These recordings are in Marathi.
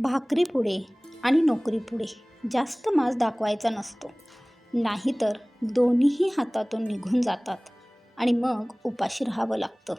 भाकरी पुढे आणि नोकरी पुढे. जास्त मास दाखवायचा नसतो. नाहीतर दोन्हीही हातातून निघून जातात आणि मग उपाशी राहावं लागतं.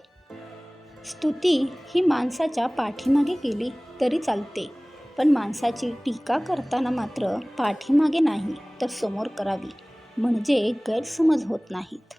स्तुती ही माणसाच्या पाठीमागे केली तरी चालते पण माणसाची टीका करताना मात्र पाठीमागे नाही तर समोर करावी म्हणजे गैरसमज होत नाहीत.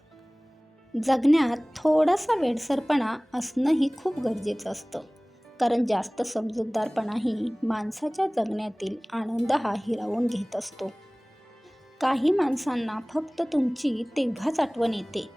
जगण्यात थोडासा वेडसरपणा असणंही खूप गरजेचं असतं. कारण जास्त समजूतदारपणाही माणसाच्या जगण्यातील आनंद हा हिरावून घेत असतो. काही माणसांना फक्त तुमची तेव्हाच आठवण येते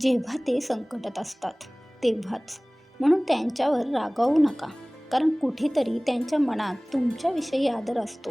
जेव्हा ते संकटात असतात. तेव्हाच. म्हणून त्यांच्यावर रागावू नका कारण कुठेतरी त्यांच्या मनात तुमच्याविषयी आदर असतो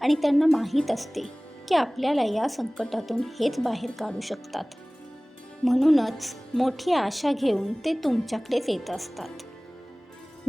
आणि त्यांना माहीत असते की आपल्याला या संकटातून हेच बाहेर काढू शकतात. म्हणूनच मोठी आशा घेऊन ते तुमच्याकडेच येत असतात.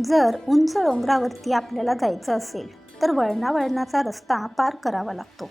जर उंच डोंगरावरती आपल्याला जायचं असेल तर वळणावळणाचा रस्ता पार करावा लागतो.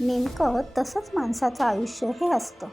नेमकं तसंच माणसाचं आयुष्य हे असतं.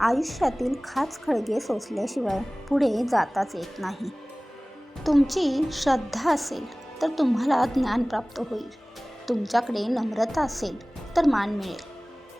आयुष्यातील खाच खळगे सोसल्याशिवाय पुढे जाताच येत नाही. तुमची श्रद्धा असेल तर तुम्हाला ज्ञान प्राप्त होईल. तुमच्याकडे नम्रता असेल तर मान मिळेल.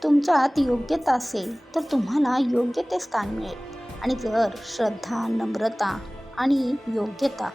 तुमच्यात योग्यता असेल तर तुम्हाला योग्य ते स्थान मिळेल. आणि जर श्रद्धा नम्रता आणि योग्यता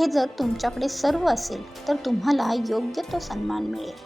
हे जर तुमच्याकडे सर्व असेल तर तुम्हाला योग्य तो सन्मान मिळेल.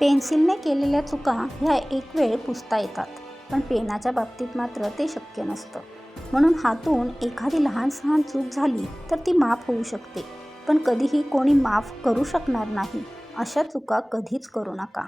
पेन्सिलने केलेल्या चुका ह्या एक वेळ पुसता येतात पण पेनाच्या बाबतीत मात्र ते शक्य नसतं. म्हणून हातून एखादी लहान सहान चूक झाली तर ती माफ होऊ शकते. पण कधीही कोणी माफ करू शकणार नाही अशा चुका कधीच करू नका.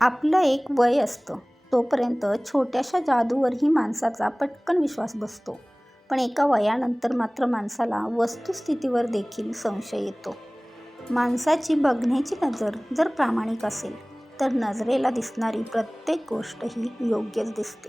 आपलं एक वय असतं तोपर्यंत छोट्याशा जादूवरही माणसाचा पटकन विश्वास बसतो. पण एका वयानंतर मात्र माणसाला वस्तुस्थितीवर देखील संशय येतो. माणसाची बघण्याची नजर जर प्रामाणिक असेल तर नजरेला दिसणारी प्रत्येक गोष्ट ही योग्यच दिसते.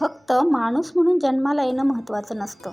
फक्त माणूस म्हणून जन्माला येणं महत्त्वाचं नसतं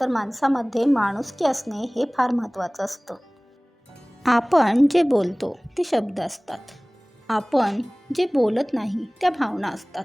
तर माणसामध्ये माणुसकी असणे हे फार महत्त्वाचं असतं. आपण जे बोलतो ते शब्द असतात. आपण जे बोलत नाही त्या भावना असतात.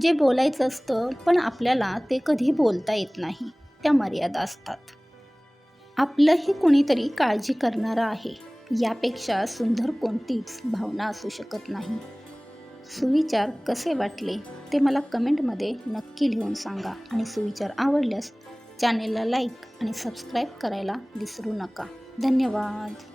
जे बोलायचं असतं पण आपल्याला ते कधी बोलता येत नाही त्या मर्यादा असतात. आपलंही कुणीतरी काळजी करणारं आहे. यापेक्षा सुंदर कोणतीच भावना असू शकत नाही. सुविचार कसे वाटले ते मला कमेंटमध्ये नक्की लिहून सांगा आणि सुविचार आवडल्यास चॅनेलला लाईक आणि सबस्क्राईब करायला विसरू नका. धन्यवाद.